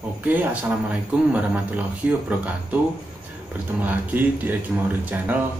Oke, assalamualaikum warahmatullahi wabarakatuh. Bertemu lagi di Egi Mauri Channel.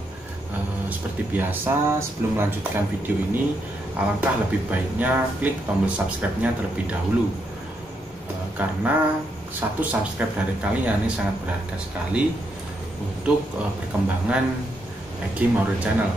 E, seperti biasa, sebelum melanjutkan video ini, alangkah lebih baiknya klik tombol subscribe-nya terlebih dahulu, e, karena satu subscribe dari kalian ini sangat berharga sekali untuk e, perkembangan Egi Mauri Channel.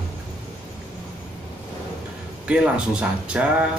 Oke, langsung saja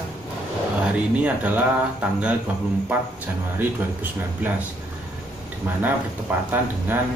hari ini adalah tanggal 24 Januari 2019 di mana bertepatan dengan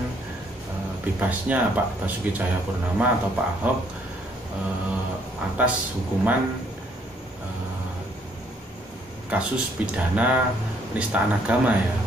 uh, bebasnya Pak Basuki Cahayapurnama atau Pak Ahok uh, atas hukuman uh, kasus pidana penistaan agama ya.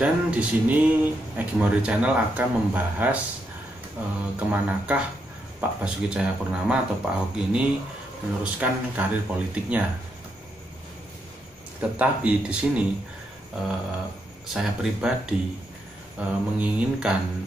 Dan di sini Egi Channel akan membahas ke manakah Pak Basuki Cahayapurnama atau Pak Ahok ini meneruskan karir politiknya. Tetapi di sini eh, saya pribadi eh, menginginkan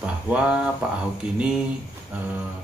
bahwa Pak Ahok ini eh,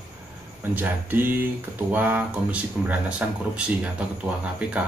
menjadi ketua Komisi Pemberantasan Korupsi atau ketua KPK.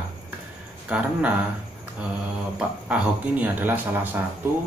Karena Pak Ahok ini adalah salah satu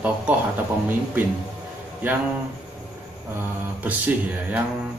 tokoh atau pemimpin yang uh, bersih ya, yang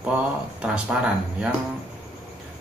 apa, transparan, yang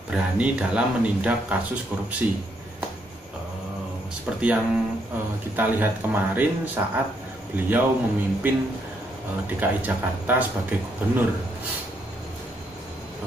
berani dalam menindak kasus korupsi. Uh, seperti yang uh, kita lihat kemarin saat beliau memimpin DKI Jakarta sebagai gubernur.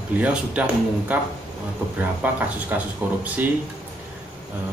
Beliau sudah mengungkap beberapa kasus-kasus korupsi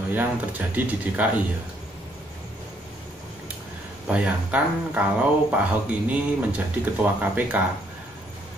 yang terjadi di DKI ya Bayangkan kalau Pak Ahok ini menjadi ketua KPK,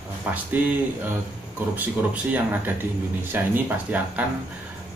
eh, pasti eh, korupsi-korupsi yang ada di Indonesia ini pasti akan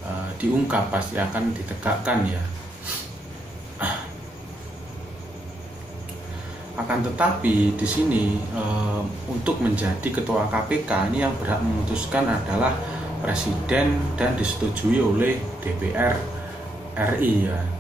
eh, diungkap, pasti akan ditegakkan ya. Akan tetapi di sini untuk menjadi ketua KPK ini yang berhak memutuskan adalah presiden dan disetujui oleh DPR RI ya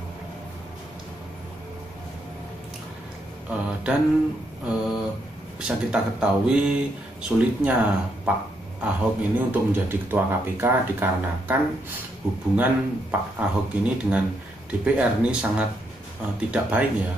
uh, dan uh, bisa kita ketahui sulitnya Pak Ahok ini untuk menjadi ketua KPK dikarenakan hubungan Pak Ahok ini dengan DPR ini sangat uh, tidak baik ya.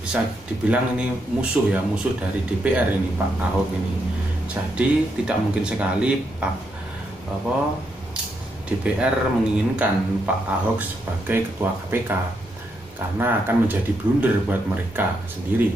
Bisa dibilang ini musuh ya musuh dari DPR ini Pak Ahok ini. Jadi tidak mungkin sekali Pak apa DPR menginginkan Pak Ahok sebagai ketua KPK karena akan menjadi blunder buat mereka sendiri.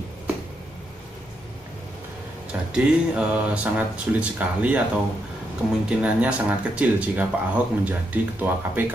Jadi eh, sangat sulit sekali atau kemungkinannya sangat kecil jika Pak Ahok menjadi ketua KPK.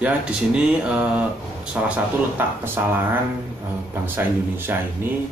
Ya di sini eh, salah satu letak kesalahan eh, bangsa Indonesia ini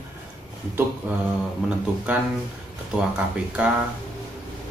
untuk eh, menentukan ketua KPK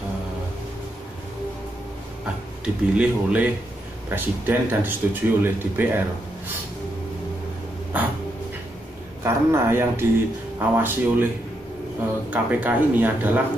eh, dipilih oleh presiden dan disetujui oleh DPR. Karena yang diawasi oleh KPK eh, ini adalah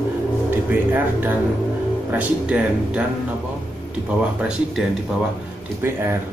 DPR dan presiden dan apa di bawah presiden di bawah DPR.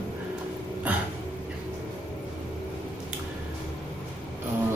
Eh,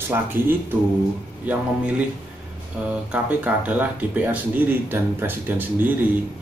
selagi itu yang memilih KPK eh, adalah DPR sendiri dan presiden sendiri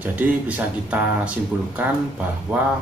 jadi bisa kita simpulkan bahwa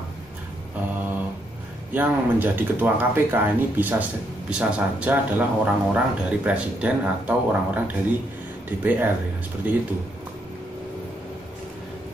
eh, yang menjadi ketua KPK ini bisa bisa saja adalah orang-orang dari presiden atau orang-orang dari DPR ya seperti itu.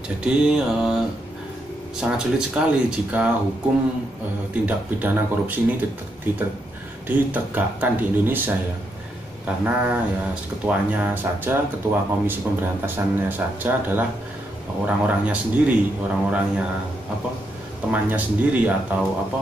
Jadi eh, sangat sulit sekali jika hukum eh, tindak pidana korupsi ini ditegakkan di Indonesia ya karena ya ketuanya saja ketua komisi pemberantasannya saja adalah orang-orangnya sendiri, orang-orangnya apa temannya sendiri atau apa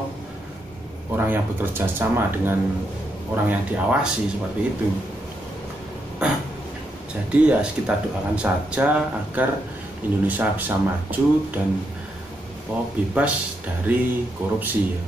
orang yang bekerja sama dengan orang yang diawasi seperti itu. Jadi ya kita doakan saja agar Indonesia bisa maju dan oh, bebas dari korupsi ya.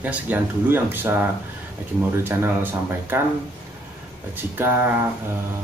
Ya sekian dulu yang bisa Egi Channel sampaikan. Jika eh,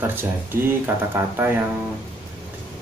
terjadi kata-kata yang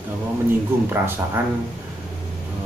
apa, menyinggung perasaan e,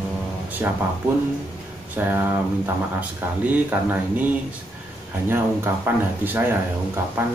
siapa pun. Saya minta maaf sekali karena ini hanya ungkapan hati saya ya ungkapan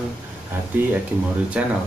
hati Egi Mori Channel.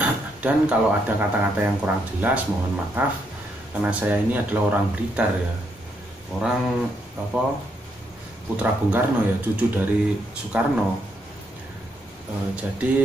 Dan kalau ada kata-kata yang kurang jelas mohon maaf karena saya ini adalah orang Blitar ya. Orang apa putra Bung Karno ya cucu dari Soekarno e, jadi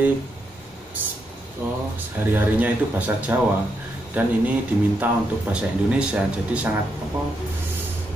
oh, hari-harinya itu bahasa Jawa. Dan ini diminta untuk bahasa Indonesia. Jadi sangat apa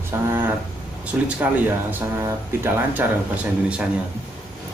sangat sulit sekali ya. Sangat tidak lancar bahasa Indonesianya.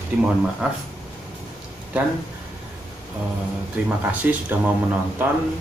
Jadi mohon maaf. Dan e, terima kasih sudah mau menonton.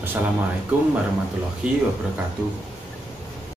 Wassalamualaikum warahmatullahi wabarakatuh